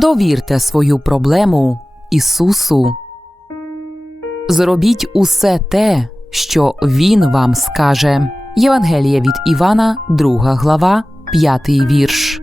Довірте свою проблему Ісусу. Зробіть усе те, що Він вам скаже. Євангеліє від Івана, 2 глава, 5 вірш.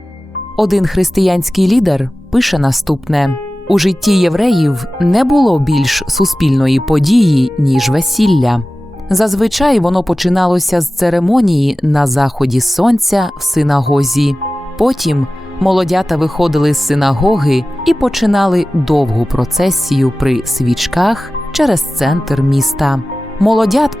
Один християнський лідер пише наступне: у житті євреїв не було більш суспільної події, ніж весілля. Зазвичай воно починалося з церемонії на заході сонця в синагозі. Потім молодята виходили з синагоги і починали довгу процесію при свічках через центр міста. Молодят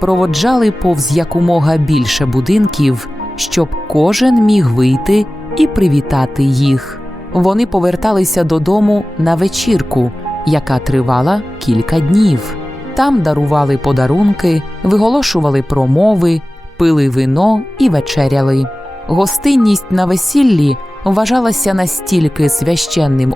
проводжали повз якомога більше будинків, щоб кожен міг вийти і привітати їх. Вони поверталися додому на вечірку, яка тривала кілька днів. Там дарували подарунки, виголошували промови, пили вино і вечеряли. Гостинність на весіллі вважалася настільки священним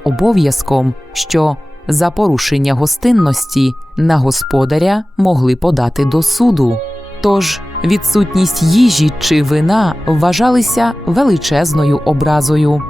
обов'язком, що за порушення гостинності на господаря могли подати до суду. Тож відсутність їжі чи вина вважалися величезною образою.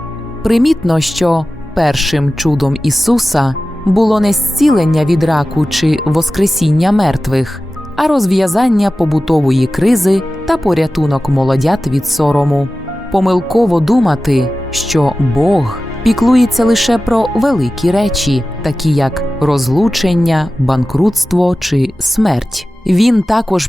Примітно, що першим чудом Ісуса було не зцілення від раку чи воскресіння мертвих, а розв'язання побутової кризи та порятунок молодят від сорому. Помилково думати, що Бог піклується лише про великі речі, такі як розлучення, банкрутство чи смерть. Він також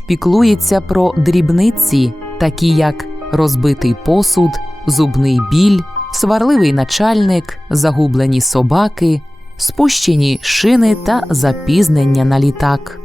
піклується про дрібниці, такі як розбитий посуд, зубний біль, сварливий начальник, загублені собаки, спущені шини та запізнення на літак.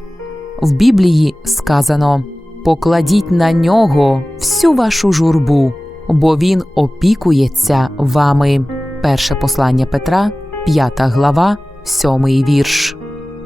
В Біблії сказано: покладіть на нього всю вашу журбу, бо він опікується вами. Перше послання Петра, 5 глава, 7 вірш.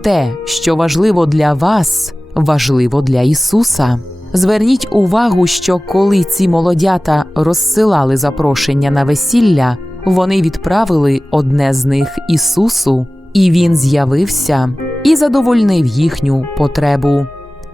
Те, що важливо для вас, важливо для Ісуса. Зверніть увагу, що коли ці молодята розсилали запрошення на весілля, вони відправили одне з них Ісусу, і Він з'явився і задовольнив їхню потребу.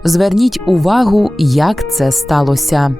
Зверніть увагу, як це сталося.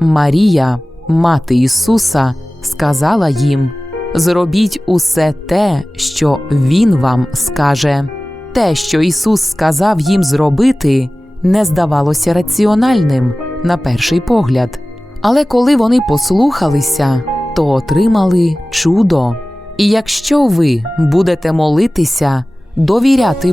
Марія, мати Ісуса, сказала їм: Зробіть усе те, що Він вам скаже. Те, що Ісус сказав їм зробити, не здавалося раціональним на перший погляд. Але коли вони послухалися, то отримали чудо. І якщо ви будете молитися, довіряти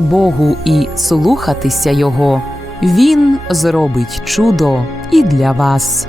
Богу і слухатися Його, Він зробить чудо і для вас.